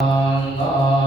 Allah.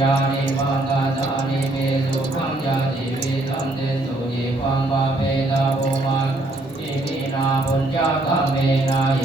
ญาณิปาตาจานิเมสุขังญาติวิสัมเตสุยิปัมบาเปตาภูมาอิมินาปุญญากรรมเมนาเย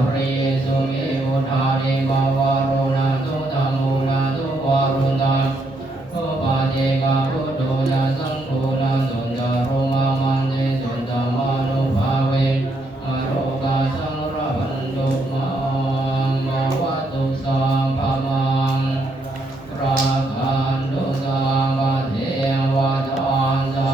aburrido, me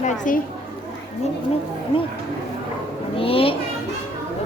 ไหนๆมาเทศเลยสิ นี่นี่นี่นี่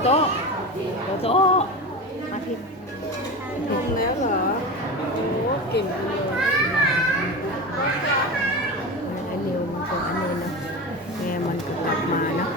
โตโตโตมาเทศลงแล้วเหรอโอ้เก่งเลยอันเร็วกว่าอันนี้นะแกมันกลับมาเนาะ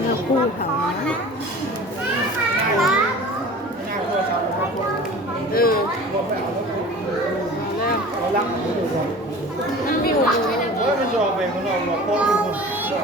เนื้อคู่เขา ปข้างนอกเราโค้งอยู่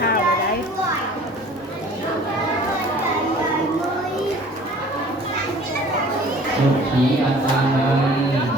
ข้าวอะไร สุขีอัตตานัง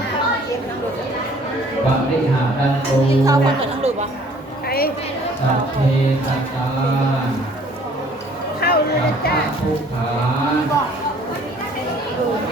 ปริหารันโตข้าคนเหมือนทั้งหลุดปะไอ้สัพเพสัตตาข้าเลยจ้าทุกขา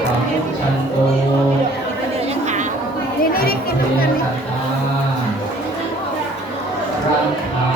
สัมมุชันโตานี่นี่กินเทน้ำกันนี่สัตตารังคา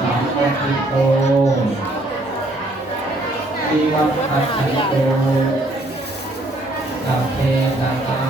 สัมปติโตวิวัตชันโตสัพเพสัตตา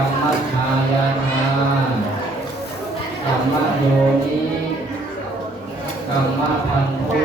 รรมชายานากรรมโยนิกรรมพันธุ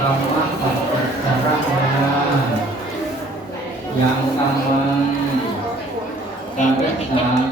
กรรมปัจจสรณายังกรรมังกรริสามิ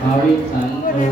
ภวิสันโตุ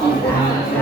อิทันโต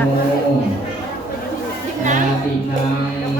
นาตินัง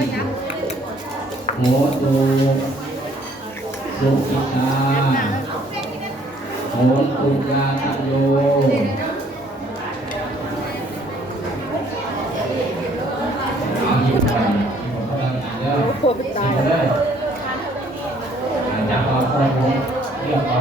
โหตุสุขิตาโหนตุยาตโยเอาหยิบไปหยิบเข้าไปเด้อ โอ้โหตาย หยิบ แล้ว เลยจับเอาเข้าหูเรียกเอา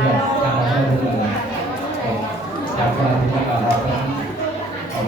เรียกจับเอาเข้าหูเลย จับเข้าหูแล้วก็เรา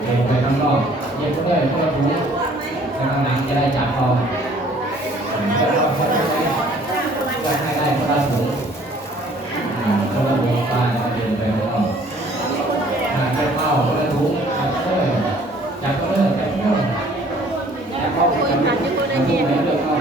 เดินไปข้างนอกหยิบเข้าเลยเข้าหูแล้วข้างหลังจะได้จับเอาเพื่อเอาเข้าไปเพื่อให้ได้เข้าหูอ่าเข้าหูไปแล้วเดินไปข้างนอกหาไปเข้าเข้าหูจับเลยจับเลยจับเข้าเลยจับเข้าจับเข้าจับเข้าไปเรื่อยๆเข้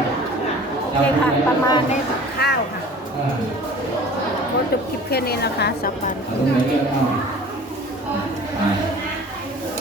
จับเคค่ะประมาณนี้ แค่นี้นะคะสับปัน